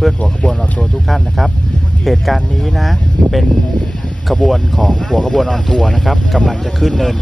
เพื่อหัวขบวนออนทัวร์ทุกท่านนะครับ เหตุการณ์นี้นะเป็นขบวนของหัวขบวนออนทัวร์นะครับกำลังจะขึ้นเนิน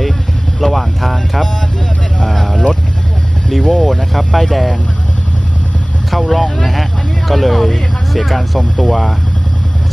900 ระหว่างทางครับรถรีโวนะครับป้ายแดงเข้าร่องนะฮะก็เลยเสียการทรงตัว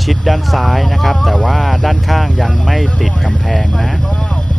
ชิดด้านซ้ายนะครับ แต่ว่าด้านข้างยังไม่ติดกำแพงนะ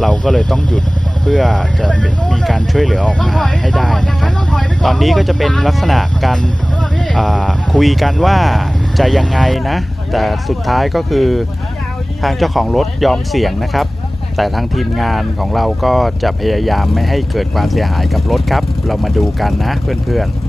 เราก็เลยต้องหยุด เพื่อจะมีการช่วยเหลือออกมาให้ได้นะครับตอนนี้ก็จะเป็นลักษณะการคุยกันว่าจะยังไงนะ แต่สุดท้ายก็คือทางเจ้าของรถยอมเสี่ยงนะครับ แต่ทางทีมงานของเราก็จะพยายามไม่ให้เกิดความเสียหายกับรถครับ เรามาดูกันนะเพื่อนๆ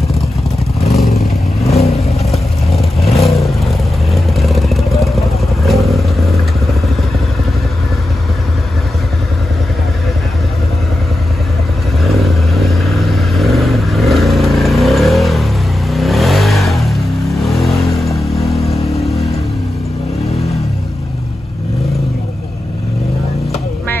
แม่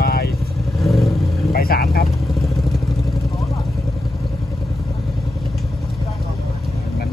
บ่ายบ่ายสามครับมัน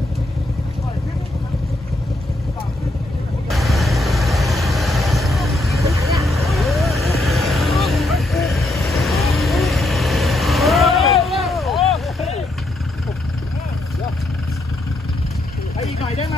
ไปอีกหน่อยได้ไหม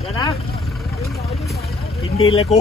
เดี๋ยวนะกิน ดินเลยกู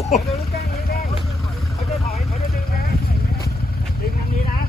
ดึงทางนี้นะ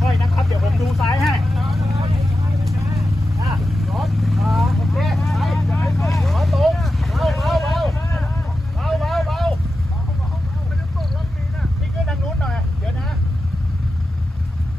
ค่อยๆนะครับ เดี๋ยวผมดูซ้ายให้อะรถอ่าโอเคไปอย่าให้ตกรถตกเบาเบาเบาเบาเบาเบาไม่ได้ตกรถนี้นะพี่ขึ้นทางนู้นหน่อย เดี๋ยวนะ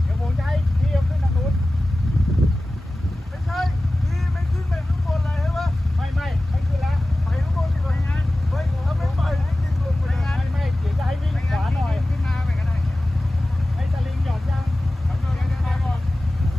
เดี๋ยวผมจะให้พี่เอาขึ้นทางนู้น ไม่ใช่ พี่ไม่ขึ้นไปข้างบนเลยใช่ปะไม่ไม่ไม่ขึ้นแล้วไปข้างบนดีกว่างั้นเฮ้ยถ้าไม่ไปให้ยิงลงไปไม่งั้นไม่เดี๋ยวจะให้วิ่งขวาหน่อยขึ้นมาไปก็ได้ให้สลิงหย่อนยังทำยังไงก่อน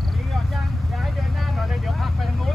สลิงหย่อนยังอย่าให้เดินหน้าหน่อยเลยเดี๋ยวผลักไปทางนู้น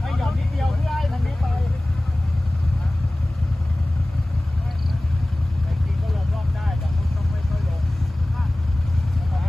ให้หย่อนนิดเดียวเพื่อให้ทางนี้ไปไอ้จริงก็ลงรอบได้แต่คุณต้องไม่ค่อยลงอะ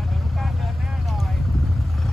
เดี๋ยวลูกก้านเดินหน้าหน่อย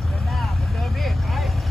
เดินหน้าเหมือนเดิมพี่ไป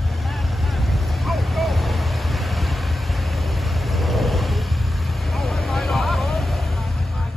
เดินหน้าเดินหน้าเข้าโก้เข้าไปเหรอ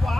ขวา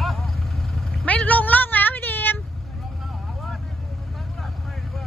ไม่ลงล่องแล้วพี่ดีม ลงมาเหรอว่านี่กูนั่งหลับไม่ดีกว่า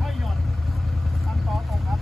ค่อยๆหย่อนตั้งต่อตรงครับ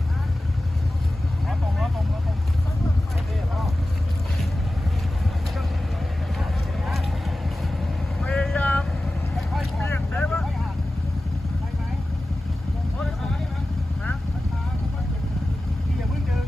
แล้วตรงแล้วตรงแล้วตรงไม่ดีหรอกพยายามค่อยๆเบี่ยงได้ปะได้ไหมโอ้ยซ้ายนะนะช้าๆค่อยๆเบี่ยงพี่อย่าเพิ่งดึง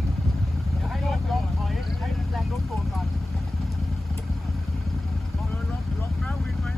เดี๋ยวให้รถลงถอยให้แรงรถตัวก่อนเออล็อกล็อกหน้าวิ่งไหม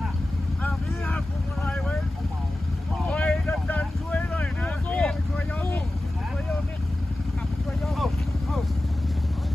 อะอะพี่อะคุมอะไรไว้ช่วยดันดันช่วยหน่อยนะพี่ไปช่วยโยกช่วยโยกนี่กลับไปช่วยโยกเอ้า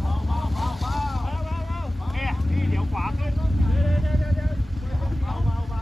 เอ้าเบาเบาเบาเบาเบาเบาเบาเอ๊ะพี่เดี๋ยว ขวาขึ้นเดี๋ยวเดี๋ยวเดี๋ยวเดี๋ยวเบาเบาเบา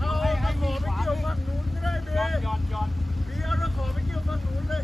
เอาเอาตะขอไปเกี่ยวฝั่งนู้นก็ได้พี่ย้อนย้อนมีเอาตะขอไปเกี่ยวฝั่งนู้นเลย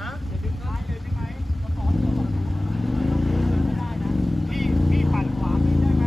ฮะจะดึงซ้ายเลยใช่ไหมตะขอเกี่ยวฝั่งนู้นไม่ได้นะพี่พี่ปั่นขวาพี่ได้ไหม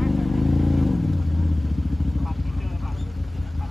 ปั่นที่เดิมปั่น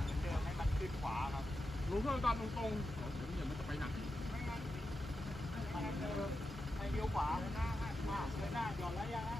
ที่เดิมให้มันขึ้นขวาครับรู้เพื่อตอนตรงๆเดี๋ยวมันจะไปหนไม่งั้นมันเดิม ให้เลี้ยวขวาเดินหน้าอะเดินหน้าหย่อนแล้วยังฮะ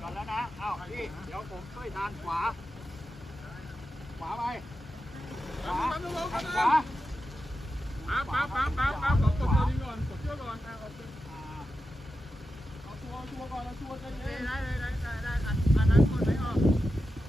หย่อนแล้วนะอ้าวพี่เดี๋ยวผมช่วยดันขวา ขวาไปขวาขวาปั๊บปั๊บปั๊บปั๊บปั๊บกดตัวนี้ก่อนกดเชือกก่อนเอาตัวร์ชัวก่อนเอาชัวใจเย็นได้ได้ได้ได้ได้อันอันนั้นกดไม่ออก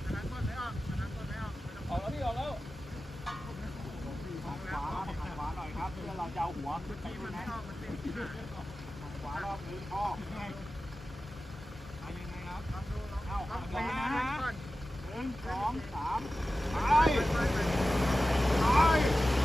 อันนั้นกดไม่ออกอันนั้นกดไม่ออกออกแล้วพี่ออกแล้วขวาขวาหน่อยครับเพื่อเราจะเอาหัวขึ้นไปมันไม่ออกมันติดขวารอบนึงพ่อเอายังไงครับเอาขวานะหนึ่งสองสามไปไป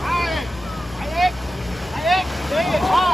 ไปไปเอกไปเอกดีพ่อ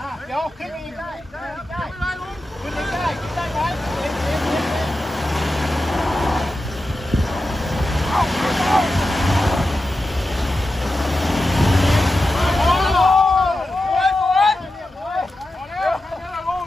อะเดี๋ยวขึ้นอีกได้ได้ได้ขึ้นอีกได้ขึ้นได้ไหมขึ้นขึ้นขึ้น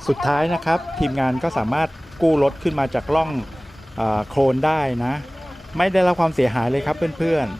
สุดท้ายนะครับ ทีมงานก็สามารถกู้รถขึ้นมาจากร่องอโคลนได้นะ ไม่ได้รับความเสียหายเลยครับเพื่อนๆ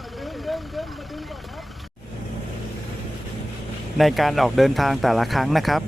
ในการออกเดินทางแต่ละครั้งนะครับ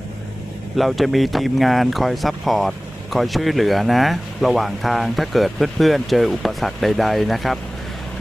เราจะมีทีมงานคอยซัพพอร์ตคอยช่วยเหลือนะ ระหว่างทางถ้าเกิดเพื่อนๆ เจออุปสรรคใด ๆนะครับ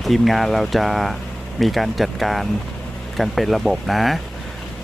ทีมงานเราจะมีการจัดการกันเป็นระบบนะ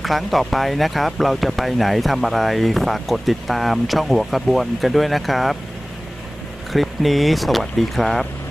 ครั้งต่อไปนะครับ เราจะไปไหนทำอะไรฝากกดติดตามช่องหัวขบวนกันด้วยนะครับ คลิปนี้สวัสดีครับ